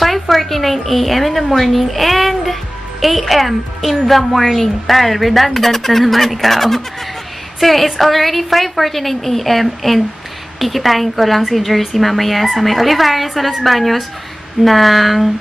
morning, it's 5.49 a.m. in the morning and a.m. in the morning. Tal, redundant na naman ikaw. So, it's already 5.49 a.m. and kikitain ko lang si Jersey mamaya sa may Olivares sa Los Baños ng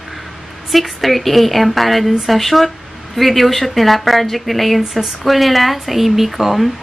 6.30 a.m. para dun sa shoot, video shoot nila. Project nila yun sa school nila, sa ABCOM.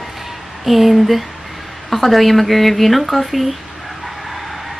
And, ako daw yung mag-review ng coffee.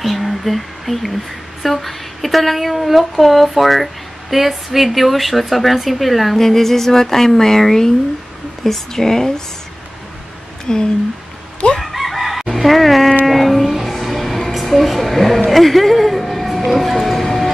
And, ayun. So, ito lang yung look ko for this video shoot. Sobrang simple lang. Then, this is what I'm wearing. This dress. And, yeah. Hi!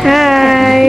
Hi!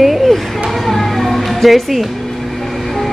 Jersey.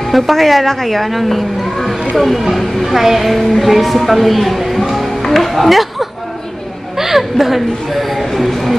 Magpakilala kayo. Anong name mo? Ikaw muna. Kaya ang jersey Pangilinan. No! Don.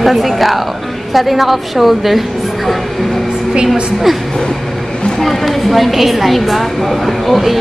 Tapos ikaw. Cutting off shoulders. Famous ba? Nga pala si Nika. Estiva. OA.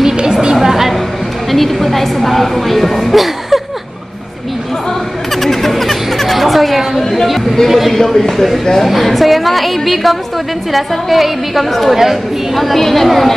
Nika Estiva at nandito po tayo sa bahay ko ngayon. sa BGC. So, yan. So, yan mga ABCOM students sila. Saan kayo ABCOM student? Ang Pio Laguna.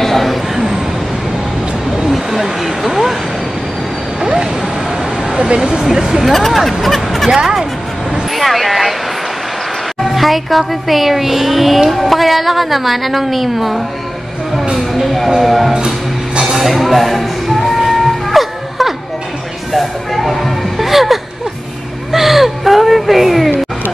Sabi na sa sila Yan! Hi, Coffee Fairy! Pakilala ka naman. Anong name mo?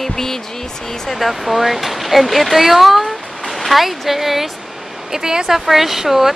May BGC sa The Fort. And ito yung... Hi, Jers! Ito yung sa first shoot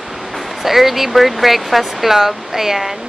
sa Early Bird Breakfast Club. Ayan.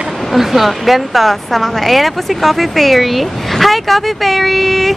Ganto. Sama ka. Ayan na po si Coffee Fairy. Hi, Coffee Fairy!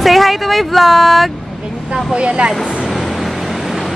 Say hi to my vlog! Ganyan ka, Kuya Lance.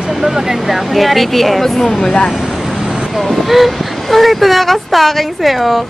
Saan ba maganda? Kunyari, BTS. ikaw magmumula. Bakit ito naka-stocking Ok?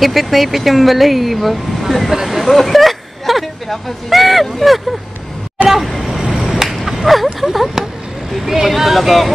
Ipit na ipit yung balahibo. Pinapansin niyo Titignan niyo talaga ako.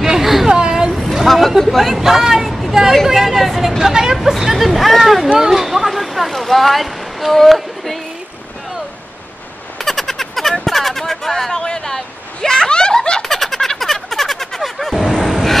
Yun? Nakakagpapalik pa. Ay, Kuya Lance! Baka yapos ka dun. Ah, go! Baka magpago. One, two, three, go! More pa, more pa. More pa, Kuya Lance.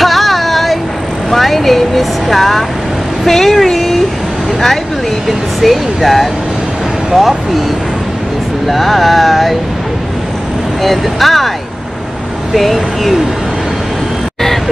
Hi! My name is Ka Fairy, and I believe in the saying that coffee is life. And I thank you.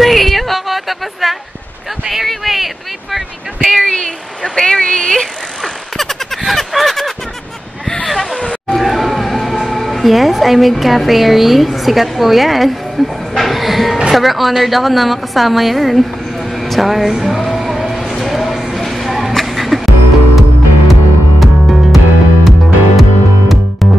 Naiiyak ako. Tapos na. Ka-fairy, wait. Wait for me. Ka-fairy. Ka-fairy. yes, I made Ka-fairy. Sikat po yan. Sobrang honored ako na makasama yan. Char.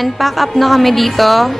Ayan, pack up na kami dito.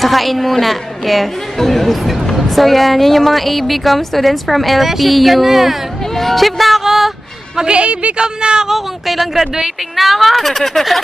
Kakain muna. Yes. So, yan. Yan yung mga ABCOM students from LPU. Shift na ako! Mag-ABCOM na ako kung kailang graduating na ako.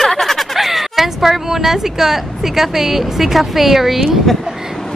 Transfer muna si ka, si Cafe, si Cafeary.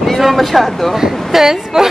Hindi naman masyado. Transfer.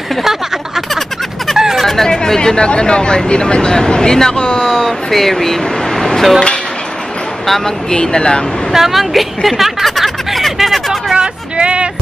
Nag, medyo nag, ano ako, hindi naman, na- hindi na ako fairy. So, tamang gay na lang. Tamang gay. na nagpa-cross-dress.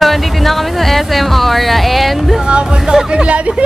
So, andito na kami sa SM Aura and... Nakabunda ko bigla din.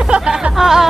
Oo.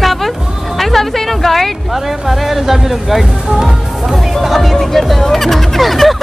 Tapos, ang sabi sa'yo ng guard? Pare, pare, ano sabi ng guard? Nakati- Nakatitig yan sa'yo.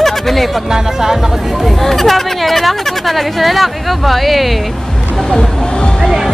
sabi na eh, pag nanasaan ako dito eh. Sabi niya, lalaki po talaga siya. Lalaki ka ba eh?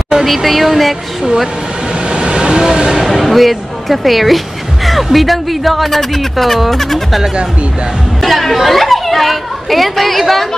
So, dito yung next shoot with Caferi. Bidang-bida ka na dito. Ako talaga ang bida. Ayan pa yung ibang...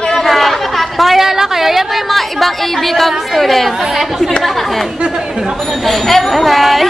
Pakilala kayo. Ayan pa yung mga ibang ABCOM students. students. Yan. Bye-bye.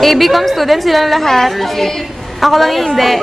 ABCom students silang lahat. Ako lang yung hindi.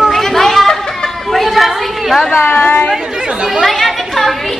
Bye-bye. Coffee.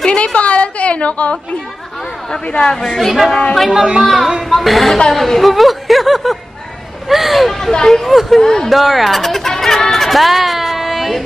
Yun na yung pangalan ko eh, no? Coffee. Coffee lover. Bye. Hi, mama. Bubuyo. Dora. Bye!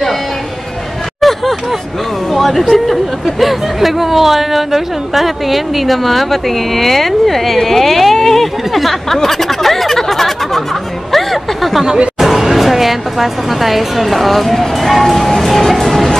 Nagmumukha na naman daw siyang tatingin. Hindi naman. Patingin. Eh! so, ayan. Papasok na tayo sa loob.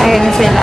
Ayan sila.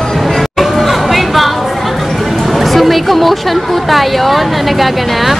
So may commotion po tayo na nagaganap.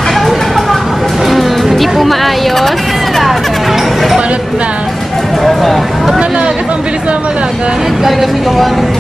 Hmm, hindi po maayos. Balot na. At malagat. Ang bilis na malagat.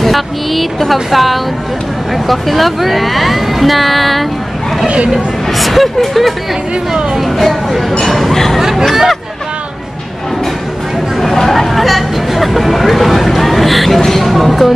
Lucky to have found our coffee lover na Ikaw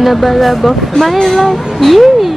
na ba love of my life? Yay!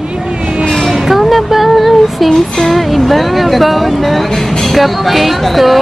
Ikaw na ba ang sing sa ibabaw na cupcake ko?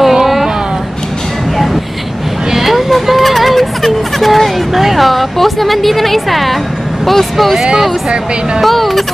Ikaw na ba ang sing sa ibabaw? Oh, post naman dito ng isa. Post, post, post. Post.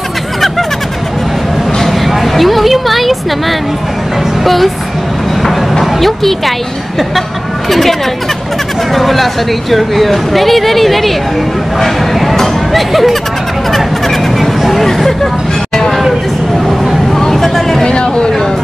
yung, yung maayos naman. Post. Yung kikay. Yung ganon. Wala sa nature ko yun. Dali, dali, dali. May nahulog.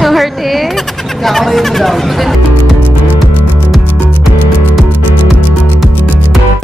Ang hurt eh. Nakakayo mo daw.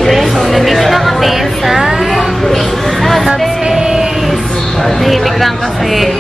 So, nandito na kami sa subspace. Nahimik lang kasi.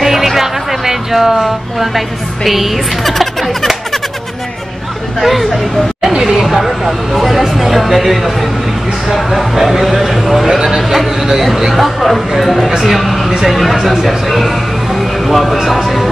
Nahimik lang kasi medyo kulang tayo sa space. Kasi yung design yung nasa sa'yo. Buwabag sa sa'yo.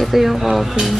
Ito yung coffee.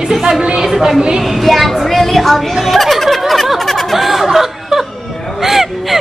Is it ugly? Is it ugly? Yeah, it's really ugly.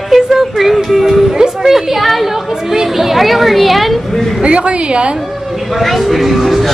He's so pretty. He's pretty, ah. Look, he's pretty. Are you Korean? Are you Korean?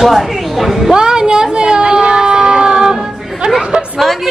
What? Wow, 안녕하세요. Ano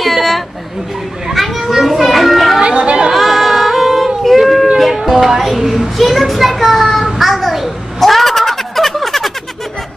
ba? Mga ganyan na. Ah, She looks like a ugly.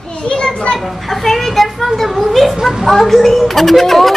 she looks like a fairy that's from the movies but ugly. Oh my Oh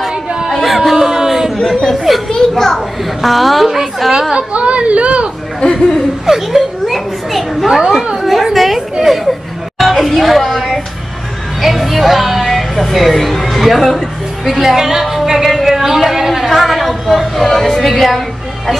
my God. Makeup. Ah, make Makeup up. on, look. You need lipstick. No? Oh, lipstick. And you are? And you are... Ka-fairy. Biglang, biglang nakakanaog po. Tapos biglang, as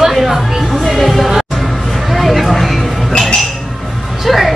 Sure.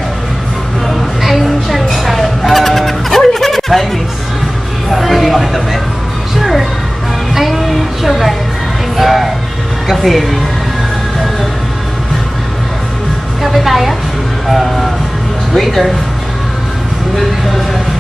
I'm Chantal. Ah, Hi, miss. Pwede makitabi? Sure. I'm Sugar. I'm Ah, ka-fairy. Kape tayo? Ah, waiter. Establish.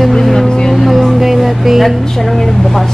Ito na yung malunggay latte. Siya lang yung nagbukas.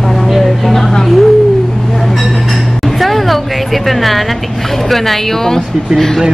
Parang welcome. So, hello guys. Ito na. Natikman ko na yung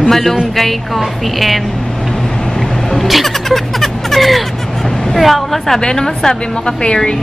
malunggay coffee and... Kaya ako masabi. Ano masabi mo ka, Fairy?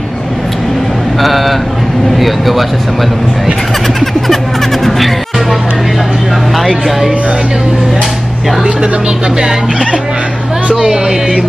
Ah, yun, gawa siya sa malunggay. Hi guys! Yan. Dito naman kami. My team.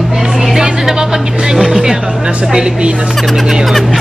Dito na papagitna niyo. Nasa Pilipinas kami ngayon.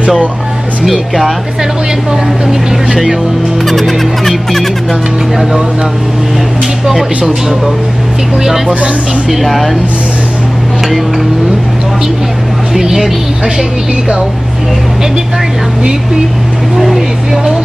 So, si Mika, Kasalukuyan po akong tumitiro ng siya yung EP ng ano ng Hindi po episode EP. na to. Si Kuya Lance Tapos po ang team si head. Lance, siya yung Team head. team head. EP. Ay, siya yung EP ikaw. Editor lang. EP?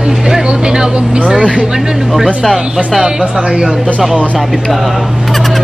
Oo, editor. O, tinawag Mr. Yung ano, nung oh, basta, basta, eh. basta kayo yun. Tapos ako, sabit lang ako.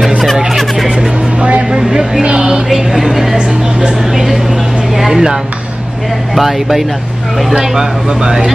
May selection sila sa likod. Forever group mate. Yun lang. Bye, bye na. Bye na. Bye. Ba- Bye-bye.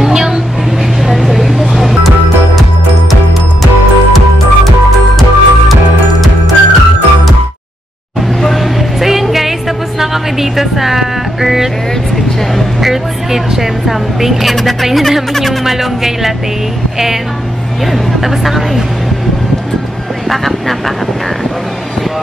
Kami dito sa Earth, Earth's Kitchen. Earth's Kitchen something. And natry na namin yung malunggay latte. And yun, tapos na kami. Pack up na, pack up na.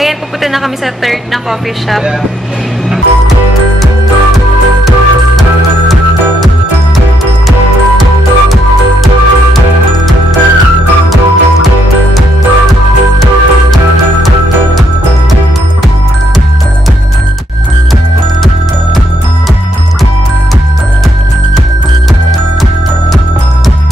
Ngayon pupunta na kami sa third na coffee shop. Bye!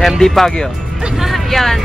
MD Pagyo. Yan.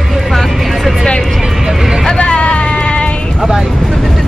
Subscribe siya. Bye-bye! Bye-bye.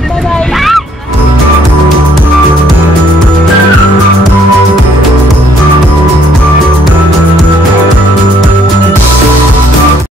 Bye-bye!